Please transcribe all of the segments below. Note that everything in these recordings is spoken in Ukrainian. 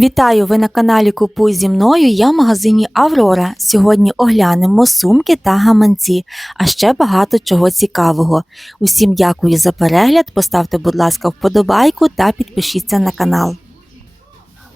Вітаю! Ви на каналі Купуй зі мною. Я в магазині Аврора. Сьогодні оглянемо сумки та гаманці, а ще багато чого цікавого. Усім дякую за перегляд. Поставте, будь ласка, вподобайку та підпишіться на канал.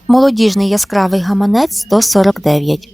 Молодіжний яскравий гаманець 149.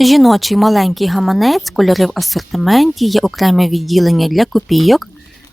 Жіночий маленький гаманець, кольори в асортименті, є окреме відділення для копійок.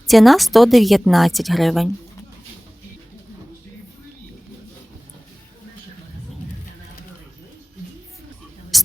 Ціна 119 гривень. –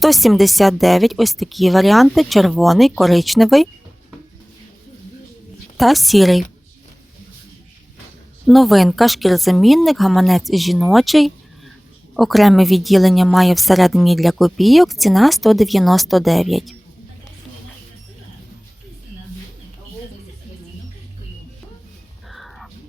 179 ось такі варіанти: червоний, коричневий та сірий. Новинка шкірзамінник, гаманець жіночий. Окреме відділення має всередині для копійок. Ціна 199.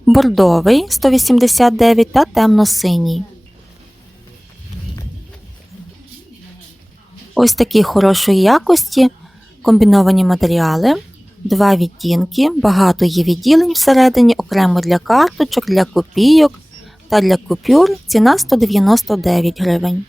Бордовий 189 та темно-синій. Ось такі хорошої якості, комбіновані матеріали, два відтінки, багато є відділень всередині, окремо для карточок, для копійок та для купюр. Ціна 199 гривень.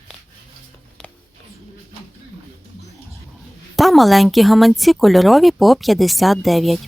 Та маленькі гаманці кольорові по 59.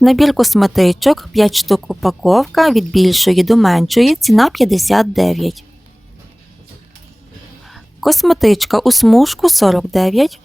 Набір косметичок 5 штук упаковка від більшої до меншої. Ціна 59. Косметичка у смужку 49.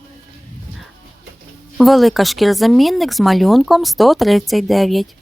Велика шкірзамінник з малюнком 139.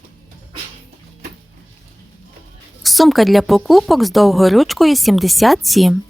Сумка для покупок з довгою ручкою 77.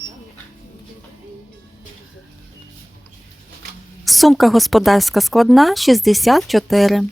Сумка господарська складна 64.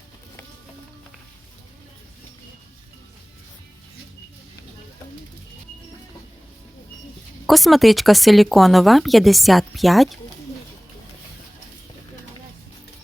Косметичка силіконова 55.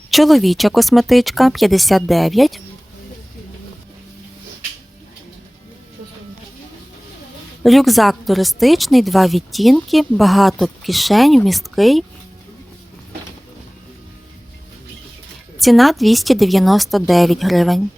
Чоловіча косметичка 59. Рюкзак туристичний, два відтінки, багато кишень, вмісткий. Ціна 299 гривень.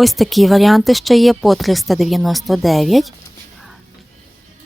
Ось такі варіанти ще є по 399.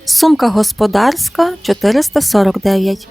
Сумка господарська 449.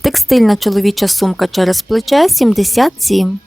Текстильна чоловіча сумка через плече 77.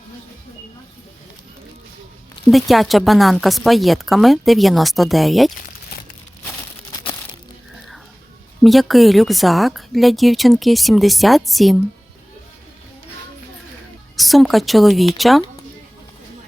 Дитяча бананка з паєтками 99. М'який рюкзак для дівчинки 77. Сумка чоловіча.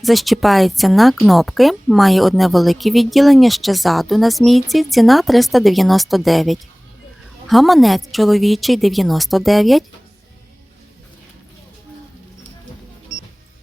Защіпається на кнопки. Має одне велике відділення ще ззаду на змійці. Ціна 399. Гаманець чоловічий 99.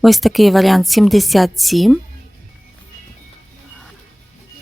Ось такий варіант 77.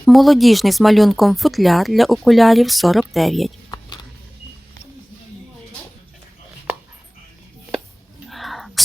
Молодіжний з малюнком футляр для окулярів 49.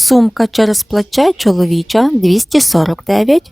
Сумка через плече чоловіча 249.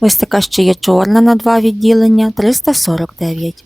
Ось така ще є чорна на два відділення 349.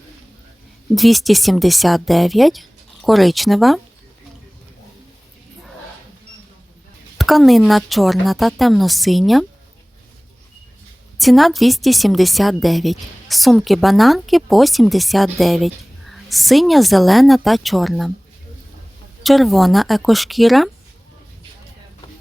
279. Коричнева. Тканинна чорна та темно-синя. Ціна 279. Сумки бананки по 79. Синя, зелена та чорна. Червона екошкіра.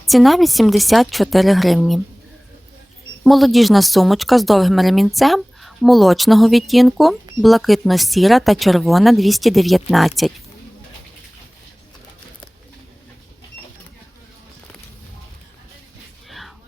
Ціна 84 гривні. Молодіжна сумочка з довгим ремінцем молочного відтінку, блакитно-сіра та червона 219.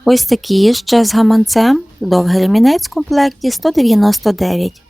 Ось такі ще з гаманцем, довгий ремінець в комплекті 199.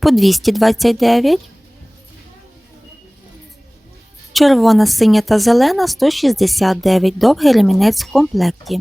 По 229. Червона, синя та зелена 169. Довгий ремінець в комплекті.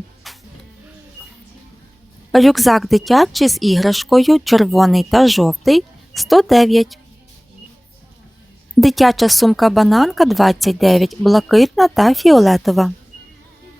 Рюкзак дитячий з іграшкою червоний та жовтий 109. Дитяча сумка бананка 29, блакитна та фіолетова.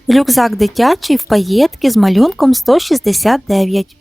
Рюкзак дитячий в паєтки з малюнком 169.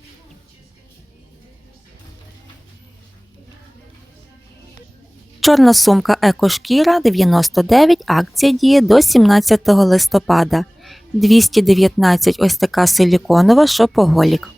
Чорна сумка Екошкіра 99, акція діє до 17 листопада. 219 ось така силіконова шопоголік.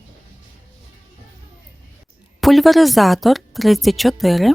Пульверизатор 34.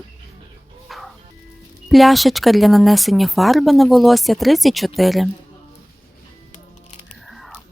Пляшечка для нанесення фарби на волосся 34.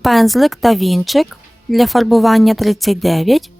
Пензлик та вінчик для фарбування 39.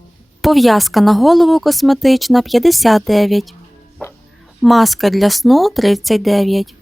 Пов'язка на голову косметична 59. Маска для сну 39.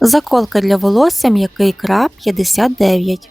Заколка для волосся м'який краб 59.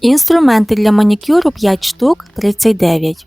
Інструменти для манікюру 5 штук 39.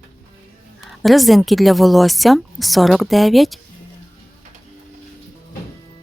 Резинки для волосся 49.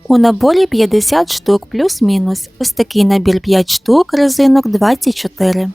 У наборі 50 штук плюс-мінус. Ось такий набір 5 штук, резинок 24.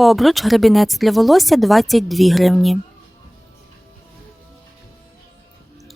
Обруч гребінець для волосся 22 гривні.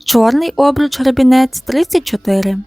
Чорний обруч гребінець 34.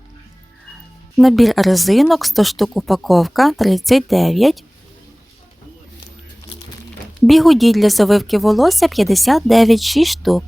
Набір резинок 100 штук упаковка 39. Бігуді для завивки волосся 59 6 штук.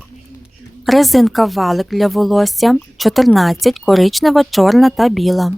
Резинка валик для волосся 14 коричнева, чорна та біла.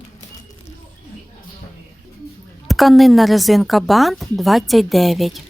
Тканинна резинка бант 29.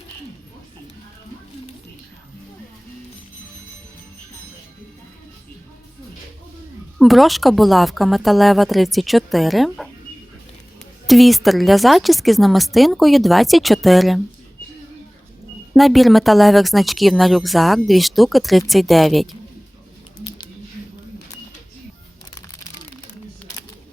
Брошка булавка металева 34. Твістер для зачіски з намистинкою 24. Набір металевих значків на рюкзак 2 штуки 39.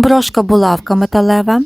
Брошка булавка металева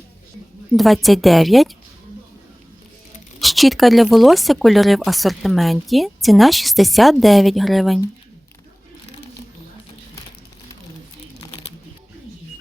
29. Щітка для волосся кольори в асортименті. Ціна 69 гривень.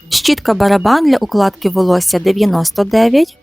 Щітка барабан для укладки волосся 99.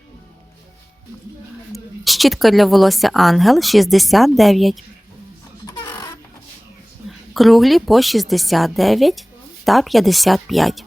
Щітка для волосся ангел 69. Круглі по 69 та 55.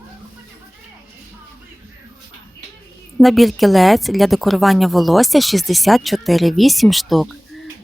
Набір кілець для декорування волосся 64 8 штук.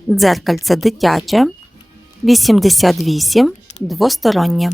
Дзеркальце дитяче 88 двостороннє.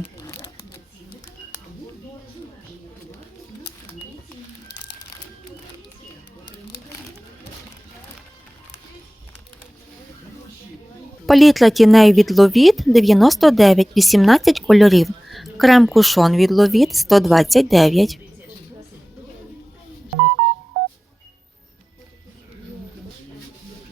Палітра тіней від Ловіт 99 18 кольорів. Крем кушон від Ловіт 129.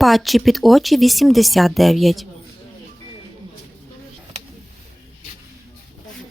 Патчі під очі 89.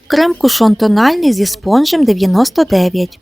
Крем кушон тональний зі спонжем 99.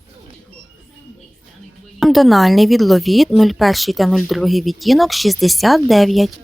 Крем тональний від Ловіт 01 та 02 відтінок 69.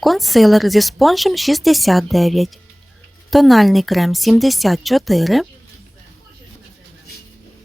Консилер зі спонжем 69. Тональний крем 74.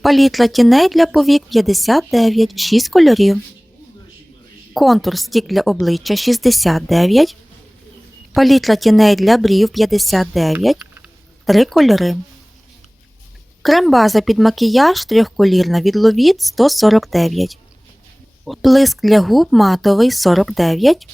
Палітра тіней для повік 59. 6 кольорів. Контур стік для обличчя 69. Палітра тіней для брів 59. 3 кольори. Крем-база під макіяж трьохколірна від Ловіт 149. Блиск для губ матовий 49.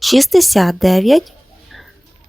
69.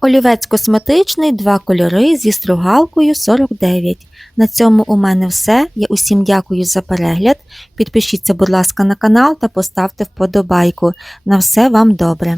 Олівець косметичний, два кольори зі стругалкою 49. На цьому у мене все. Я усім дякую за перегляд. Підпишіться, будь ласка, на канал та поставте вподобайку. На все вам добре.